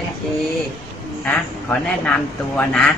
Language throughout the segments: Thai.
ม่ชีนะขอแนะนำตัวนะ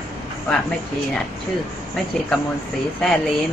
ว่าแม่ชีนะชื่อแม่ชีกมลศรีแซ่ลิม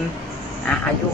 นะอายุ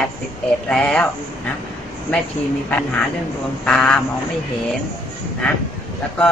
81แล้วนะแม่ชีมีปัญหาเรื่องดวงตามองไม่เห็นนะ แล้วก็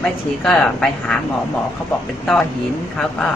แม่ชีก็ไปหาหมอหมอเขาบอกเป็นต้อหินเขาก็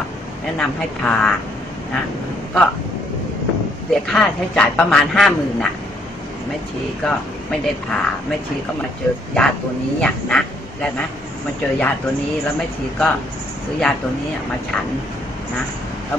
แนะนำให้ผ่านะก็เสียค่าใช้จ่ายประมาณห้าหมื่นน่ะแม่ชีก็ไม่ได้ผ่าแม่ชีก็มาเจอยาตัวนี้อะนะ ได้ไหมมาเจอยาตัวนี้แล้วแม่ชีก็ซื้อยาตัวนี้มาฉันนะแล้ว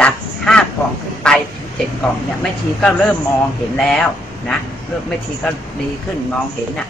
จากห้ากล่องขึ้นไปถึงเจ็ดกล่องเนี่ยแม่ชีก็เริ่มมองเห็นแล้วนะเริ่มแม่ชีก็ดีขึ้นมองเห็นน่ะ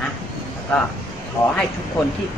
นะแล้วก็ขอให้ทุกคนที่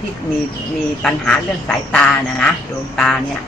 ที่มีมีปัญหาเรื่องสายตานะนะดวงตาเนี่ย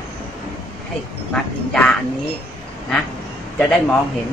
ให้มากินยาอันนี้นะจะได้มองเห็น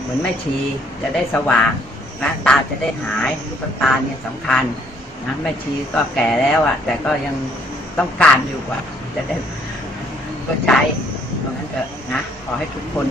เหมือนแม่ชีจะได้สว่างนะตาจะได้หายลูกตาเนี่ยสำคัญ นะแม่ชีก็แก่แล้วอะ่ะ แต่ก็ยังต้องการอยู่ว่าจะได้ก็ใช้เพราะงั้นเถอะนะขอให้ทุกคน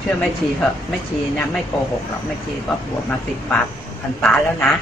เชื่อแม่ชีเถอะแม่ชีนะไม่โกหกหรอกแม่ชีก็บวชมาสิบปากพรรษาแล้วนะ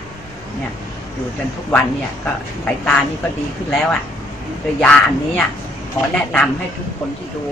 เนี่ย อยู่จนทุกวันเนี่ย ก็สายตานี่ก็ดีขึ้นแล้วอะ่ะโดยยาอันนี้อะขอแนะนำให้ทุกคนที่ดู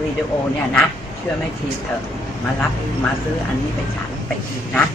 วิดีโอเนี่ยนะเชื่อแม่ชีเถอะมารับมาซื้ออันนี้ไปฉันไปกินนะ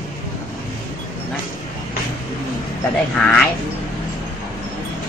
นะ จะได้หาย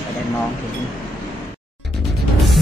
จะได้มองเห็น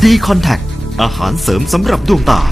ดีคอนแทคอาหารเสริมสำหรับดวงตา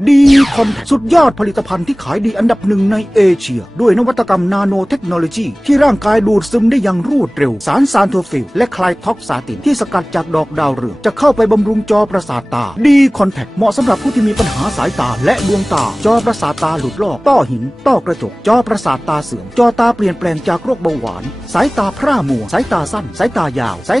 ดีคอนสุดยอดผลิตภัณฑ์ที่ขายดีอันดับหนึ่งในเอเชีย ด้วยนวัตกรรมนาโนเทคโนโลยี ที่ร่างกายดูดซึมได้อย่างรวดเร็ว สารซานโทฟิลและคลายท็อกซาตินที่สกัดจากดอกดาวเรือง จะเข้าไปบำรุงจอประสาทตา ดีคอนแทคเหมาะสำหรับผู้ที่มีปัญหาสายตาและดวงตา จอประสาทตาหลุดลอกต้อหิน ต้อกระจก จอประสาทตาเสื่อม จอตาเปลี่ยนแปลงจากโรคเบาหวาน สายตาพร่ามัว สายตาสั้น สายตายาว สาย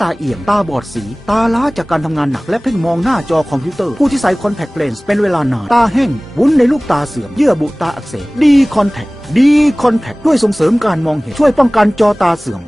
ตาเอียมตาบอดสี ตาล้าจากการทำงานหนัก และเพ่งมองหน้าจอคอมพิวเตอร์ ผู้ที่ใส่คอนแทคเลนส์เป็นเวลานานตาแห้งวุ้นในลูกตาเสื่อมเยื่อบุตาอักเสบดีคอนแทคดีคอนแทคด้วยส่งเสริมการมองเห็นช่วยป้องกันจอตาเสื่อม